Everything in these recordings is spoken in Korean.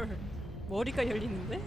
헐 머리가 열리는데?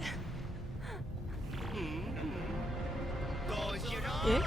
예?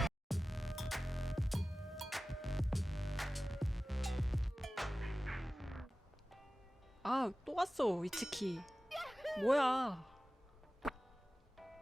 아, 또 왔어, 이츠키. 뭐야?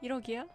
1억이야?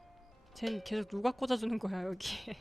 쟨 계속 누가 꽂아주는 거야, 여기에.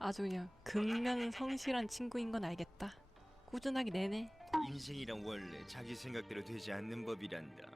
아주 그냥 근면 성실한 친구인 건 알겠다. 꾸준하게 내내. 인생이란 원래 자기 생각대로 되지 않는 법이란다.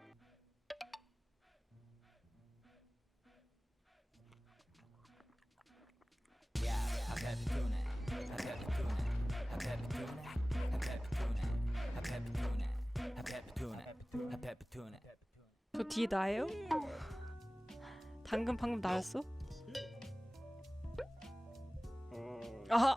저 뒤에 나예요? 당근 방금 나였어? 아!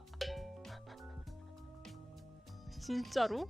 진짜로?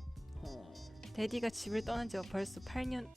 데디가 집을 떠난 지가 벌써 8년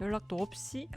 연락도 없이?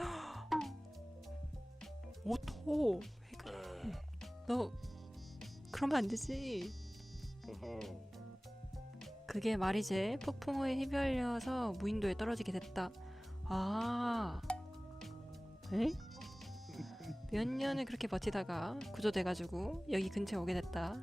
오토 왜 그래 너 그러면 안 되지? 그게 말이지 폭풍우에 휘말려서 무인도에 떨어지게 됐다. 아. 에? 몇 년을 그렇게 버티다가 구조돼가지고 여기 근처에 오게 됐다.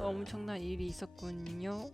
엄청난 일이 있었군요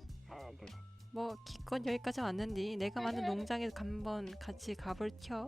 뭐 기껏 여기까지 왔는데 내가 만든 농장에 한번 같이 가볼 켜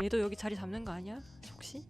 얘도 여기 자리 잡는 거 아니야? 혹시?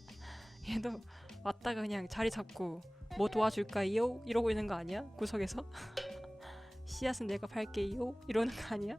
얘도 왔다가 그냥 자리 잡고 뭐 도와줄까요? 이러고 있는 거 아니야? 구석에서? 씨앗은 내가 팔게요? 이러는 거 아니야?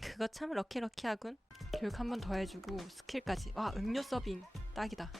그거 참 럭키럭키하군 교육 한 번 더 해주고 스킬까지 와 음료 서빙 딱이다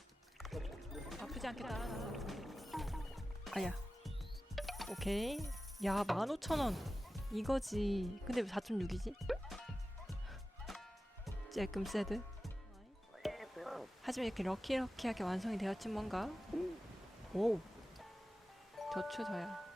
아프지 않겠다 아야 오케이 야 15,000원 이거지. 근데 왜 4.6이지? 쬐끔 세드. 하지만 이렇게 럭키럭키하게 완성이 되었지 뭔가. 오. 저추 저야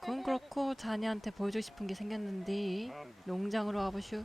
그건 그렇고 자네한테 보여주고 싶은 게 생겼는데 농장으로 와보슈.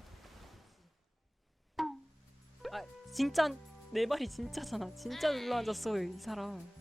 아 진짜 내 말이 진짜잖아. 진짜 눌러앉았어 이 사람.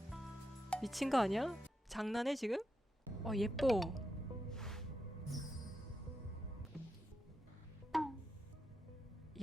미친 거 아니야? 장난해 지금? 어 예뻐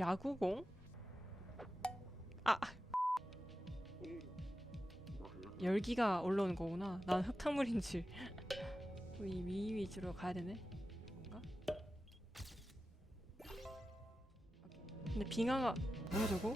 야구공? 아 열기가 올라오는 거구나 난 흙탕물인 줄 위, 위 위주로 가야 되네. 뭔가? 근데 빙하가 뭐야 저거?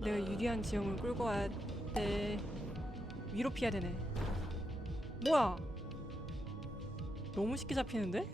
내가 유리한 지형을 끌고 와야 돼. 위로 피해야 되네. 뭐야? 너무 쉽게 잡히는데?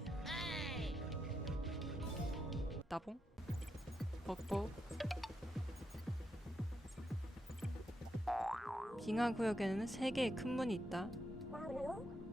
나봉? 벅벅. 빙하 구역에는 세 개의 큰 문이 있다.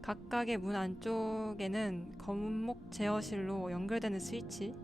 각각의 문 안쪽에는 검목 제어실로 연결되는 스위치.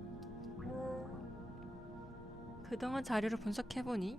그동안 자료를 분석해보니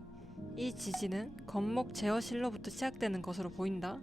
이 지진은 검목 제어실로부터 시작되는 것으로 보인다.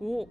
오!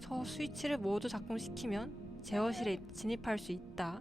저 스위치를 모두 작동시키면 제어실에 진입할 수 있다.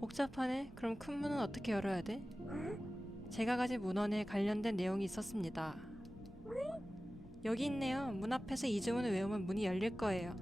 복잡하네. 그럼 큰 문은 어떻게 열어야 돼? 제가 가진 문헌에 관련된 내용이 있었습니다. 여기 있네요. 문 앞에서 이 주문을 외우면 문이 열릴 거예요.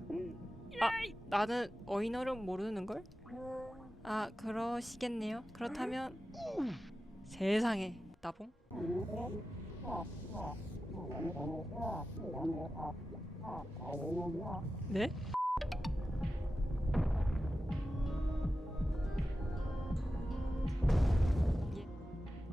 아, 나는 어인어를 모르는 걸? 아, 그러시겠네요. 그렇다면 세상에 나봉? 네?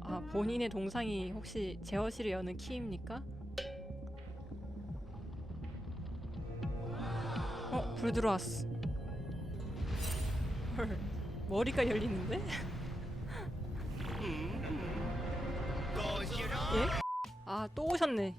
아, 본인의 동상이 혹시 제어실을 여는 키입니까? 어, 불 들어왔어. 헐, 머리가 열리는데? 예? 아, 또 오셨네.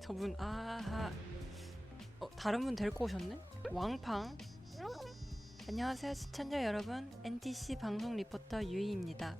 저분, 아하. 어, 다른 분 데리고 오셨네? 왕팡. 안녕하세요, 시청자 여러분. NTC 방송 리포터 유이입니다.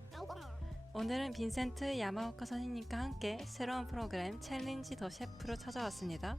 오늘은 빈센트 야마오카 선생님과 함께 새로운 프로그램 챌린지 더 셰프로 찾아왔습니다.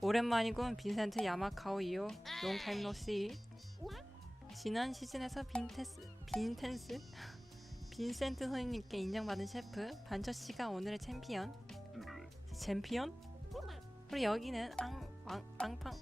오랜만이군 빈센트 야마카오 이요 롱타임 노씨 지난 시즌에서 빈테스 빈텐스 빈센트 선생님께 인정받은 셰프 반처 씨가 오늘의 챔피언 챔피언? 우리 여기는 앙왕 앙팡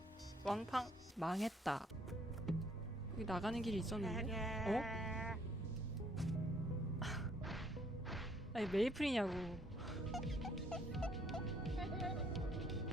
왕팡 망했다 여기 나가는 길이 있었는데 어? 아니 메이플이냐고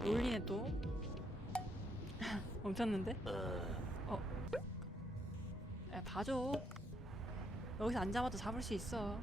올리네 또 멈췄는데? 어? 야 봐줘 여기서 안 잡아도 잡을 수 있어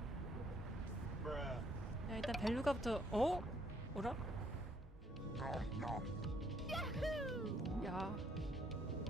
야 일단 벨루가부터 어? 뭐라? 야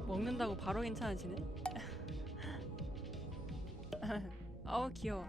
먹는다고 바로 괜찮아지네 아우 귀여워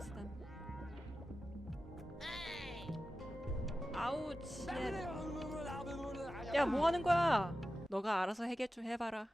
스담 아우 치 야, 뭐 하는 거야? 너가 알아서 해결 좀 해봐라.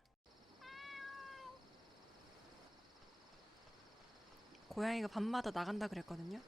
고양이가 밤마다 나간다 그랬거든요.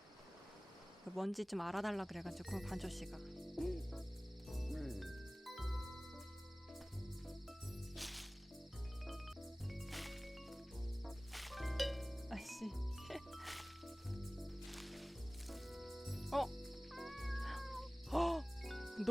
그 뭔지 좀 알아달라 그래가지고 반조 씨가.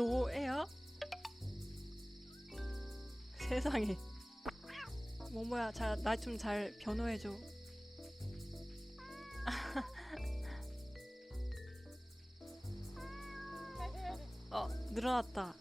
너 애야? 세상에. 모모야, 자, 나좀 잘 변호해줘. 어, 늘어났다.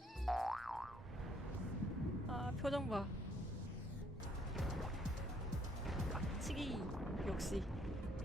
아, 표정 봐. 빡치기. 역시.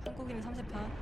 한국인은 30판.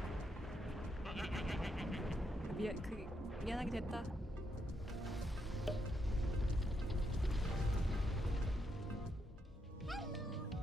미안, 그, 미안하게 됐다.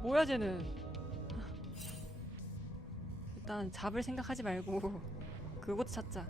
뭐야 쟤는? 일단 잡을 생각하지 말고 그것도 찾자.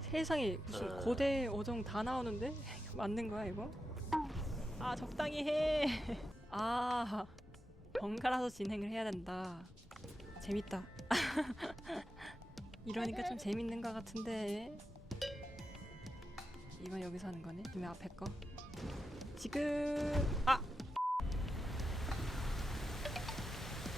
세상에 무슨 고대 어종 다 나오는데? 맞는 거야 이거? 아 적당히 해아 번갈아서 진행을 해야 된다. 재밌다. 이러니까 좀 재밌는 것 같은데. 이건 여기서 하는 거네? 왜 앞에 거? 지금! 아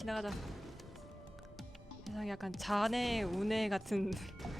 지나가자. 세상에 약간 잔해 운해 같은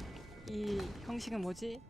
이 형식은 뭐지?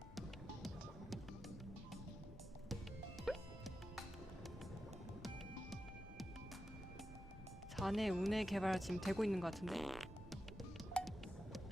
잔해 운해 개발 지금 되고 있는 것 같은데.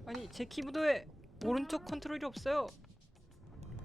아니 제 키보드에 오른쪽 컨트롤이 없어요.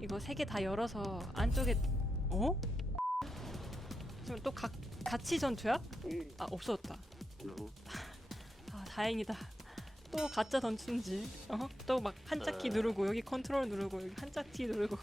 이거 세 개 다 열어서 안쪽에 어? 지금 또 각, 같이 전투야? 아 없어졌다. 아 다행이다. 또 가짜 던진지. 어? 또막 한짝키 누르고 여기 컨트롤 누르고 여기 한짝키 누르고.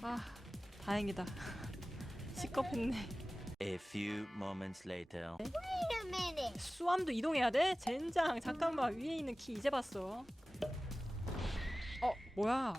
아 다행이다. 시겁했네. A few moments later. 수암도 이동해야 돼? 젠장 잠깐만 위에 있는 키 이제 봤어. 어 뭐야?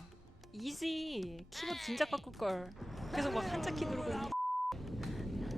이지 키보드 진작 바꿀 걸. 계속 막 한짝키 누르고.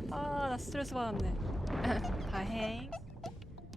아나 스트레스 받았네. 다행.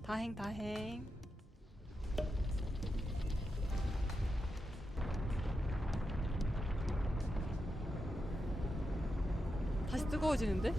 다행 다행. 다시 뜨거워지는데?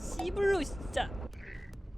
씨블로 진짜.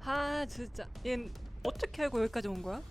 아 진짜. 얜 어떻게 알고 여기까지 온 거야?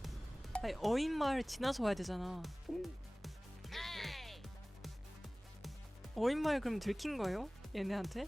아니 어인 마을 지나서 와야 되잖아. 어인 마을 그럼 들킨 거예요? 얘네한테?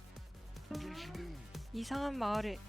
이상한 마을에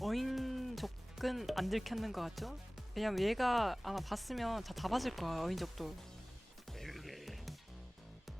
어인족은 안 들켰는 것 같죠? 왜냐면 얘가 아마 봤으면 다, 다 봤을 거야 어인족도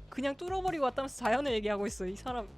그냥 뚫어버리고 왔다면서 자연을 얘기하고 있어 이 사람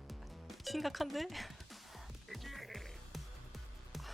심각한데?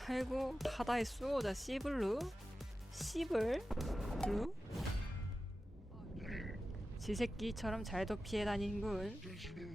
아이고 바다에 쏘자 씨블루 씨블 블루 지새끼처럼 잘도 피해 다니는군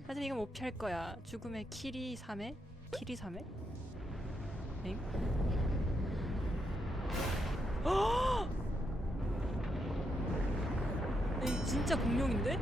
하지만 이건 못 피할 거야 죽음의 키리 3회? 키리 3회? 엥? 헉! 이 진짜 공룡인데?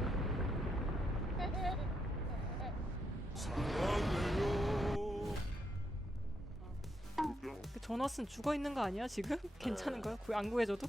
그 전화슨 죽어 있는 거 아니야 지금? 괜찮은 거야? 구- 안 구해줘도?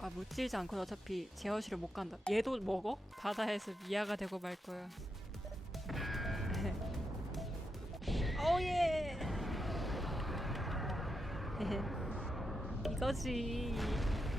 아 무찔지 않고 어차피 제어실을 못 간다. 얘도 먹어? 바다에서 미아가 되고 말 거야. 이거지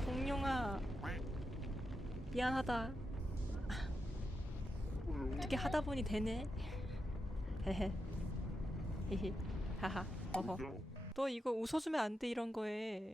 공룡아. 미안하다. 어떻게 하다 보니 되네. 헤헤. 히히. 하하. 어허. 너 이거 웃어주면 안 돼 이런 거에.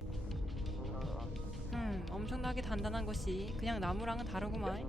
음, 엄청나게 단단한 것이 그냥 나무랑은 다르구만.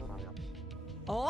어?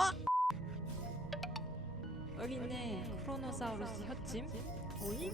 여기 있네. 크로노사우루스 혀찜. 오잉?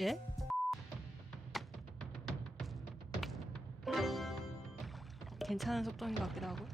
예? 괜찮은 속도인 것 같기도 하고.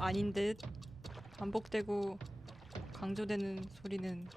아닌 듯. 반복되고 강조되는 소리는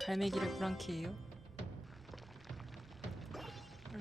갈매기를 불안케 해요.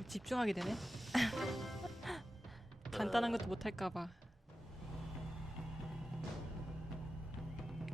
집중하게 되네. 간단한 것도 못할까봐.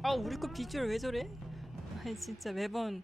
아 우리 거 비주얼 왜 저래? 아니 진짜 매번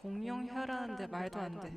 공룡 혀라는데 말도 안 돼.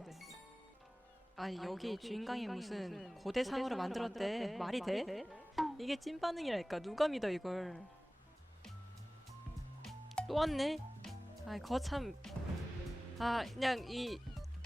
아니 여기 주인공이 무슨 고대 상으로 만들었대? 말이 돼? 이게 찐 반응이랄까. 누가 믿어 이걸? 또 왔네. 아 거참. 아 그냥 이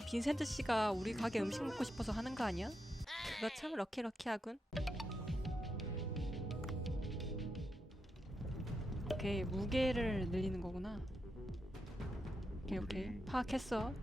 빈센트 씨가 우리 가게 음식 먹고 싶어서 하는 거 아니야? 그거 참 럭키럭키하군. 오케이 무게를 늘리는 거구나 오케이 오케이 파악했어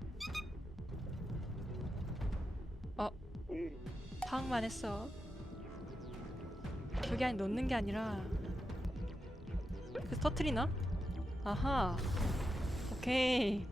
파악만 했어. 그게 아니 놓는 게 아니라 그 터트리나? 아하. 오케이.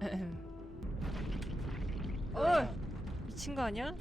어 미친 거 아니야?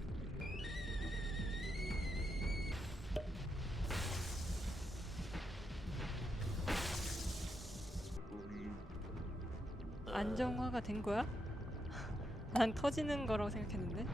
안정화가 된 거야? 난 터지는 거라고 생각했는데.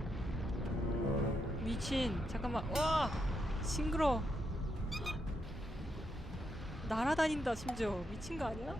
미친. 잠깐만. 와! 징그러. 날아다닌다 심지어. 미친 거 아니야?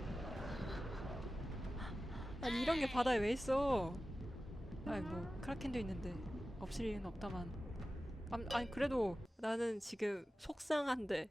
아니 이런 게 바다에 왜 있어? 아니 뭐 크라켄도 있는데. 없을 리는 없다만. 암- 아니 그래도 나는 지금 속상한데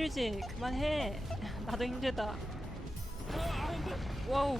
힘들지? 그만해. 나도 힘들다. 와우.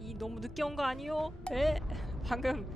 이 너무 늦게 온 거 아니요? 에? 방금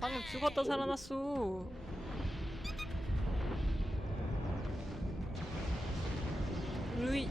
방금 죽었다 살아났어. 루이.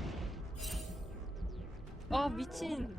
아 미친.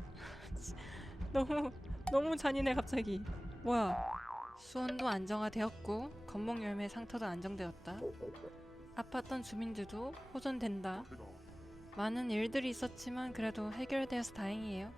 너무 너무 잔인해 갑자기. 뭐야? 수온도 안정화되었고 건목 열매 상태도 안정되었다. 아팠던 주민들도 호전된다. 많은 일들이 있었지만 그래도 해결되어서 다행이에요.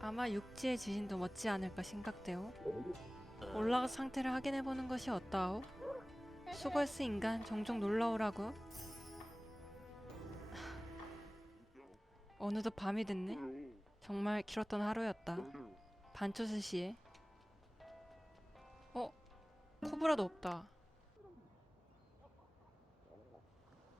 아마 육지의 지진도 멋지 않을까 생각되오. 올라가 상태를 확인해보는 것이 어떠하오? 수고했어 인간 종종 놀러오라고. 어느덧 밤이 됐네. 정말 길었던 하루였다. 반초스 시에. 어? 코브라도 없다.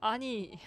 아니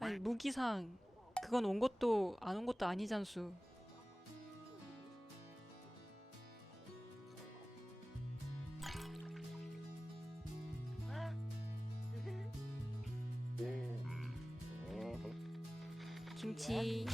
아니 무기상. 그건 온 것도 안 온 것도 아니잖수. 김치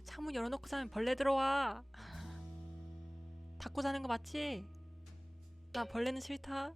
야 창문 열어놓고 자면 벌레 들어와. 닫고 자는 거 맞지? 나 벌레는 싫다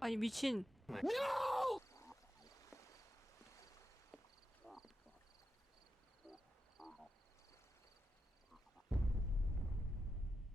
아니 미친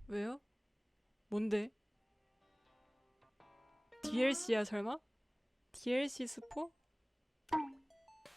왜요? 뭔데? DLC야 설마? DLC 스포?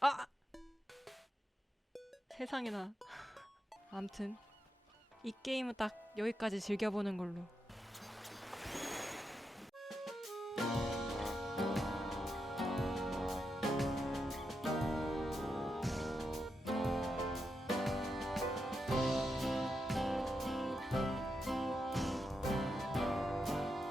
아! 세상에나 암튼 이 게임은 딱 여기까지 즐겨보는 걸로